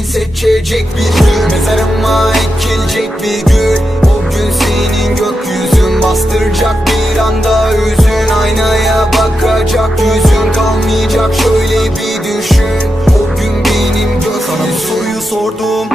beni seçecek bir gün. Mezarıma ekilecek bir gün. O gün senin gökyüzün. Bastıracak bir anda hüzün. Aynaya bakacak yüzün. Kalmayacak şöyle bir düşün. O gün benim Sana bu gökyüzüm soruyu sordum.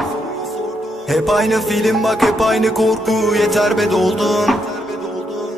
Hep aynı film bak hep aynı korku. Yeter be doldum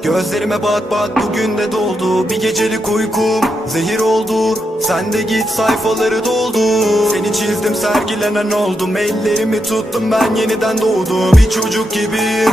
Gözlerime bak bak bugün de doldu. Bir gecelik uykum zehir oldu. Sen de git sayfaları doldu. Seni çizdim sergilenen oldum. Ellerimi tuttum ben yeniden doğdum. Bir çocuk gibiyim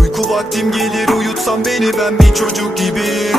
Uyku vaktim gelir uyutsam beni ben bir çocuk gibiyim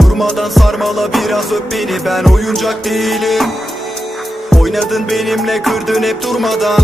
Durmadan sarmala biraz öp beni. Ben oyuncak değilim Oynadın benimle kırdın hep durmadan.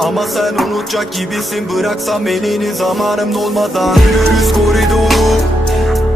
Ama sen unutacak gibisin Bıraksam elini zamanım dolmadan. Yürürüz koridoru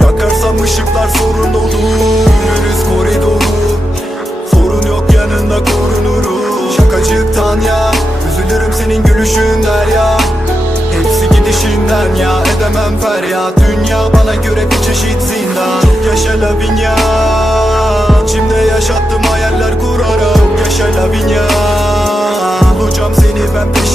Yakarsam ışıklar sorun dolu Yürürüz koridoru Sorun yok yanında korunurum. Şakacıktan ya Üzülürüm senin gülüşün ya. Hepsi gidişinden ya Edemem feryat. Dünya bana göre bir çeşit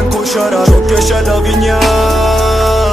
peşinden koşarak. Çok yaşa Lavinia.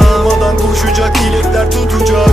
Durmadan koşacak dilekler tutacak.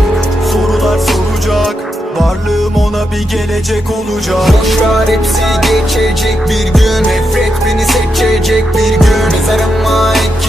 Sorular soracak. Varlığım ona bir gelecek olacak. Boşver hepsi geçecek bir gün. Nefret beni seçecek bir gün. Mezarıma ekilecek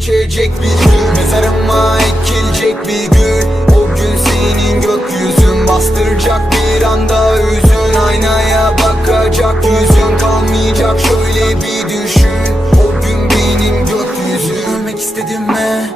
Seçecek bir gün Mezarıma ekilecek bir gün O gün senin gökyüzün. Bastıracak bir anda hüzün Aynaya bakacak yüzün. Kalmayacak şöyle bir düşün. O gün benim gökyüzüm. Ölmek istedim mi?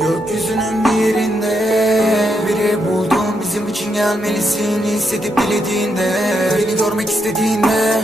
Gökyüzünün bir yerinde. Biri buldum. Bizim için gelmelisin. Hissedip dilediğinde. Beni görmek istediğinde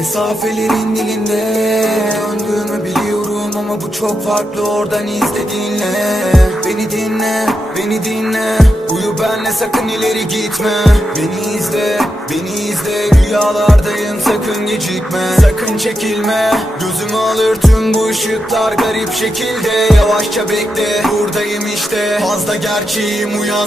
Mesafelerin dilinde Döndüğümü biliyorum ama bu çok farklı oradan izlediğinle Beni dinle, beni dinle. Uyu benle sakın ileri gitme. Beni izle, beni izle Rüyalardayım sakın gecikme. Sakın çekilme. Gözümü alır tüm bu ışıklar garip şekilde. Yavaşça bekle Buradayım işte. Fazla gerçeğim uyan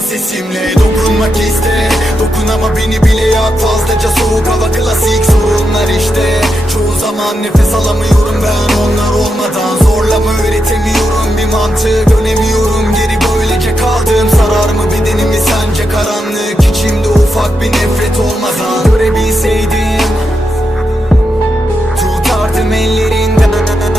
sesimle. Dokunmak iste. Dokun ama beni bile yak. Fazlaca soğuk hava klasik sorunlar işte. Çoğu zaman nefes alamıyorum ben. Onlar olmadan Zorlama öğretemiyorum bir mantık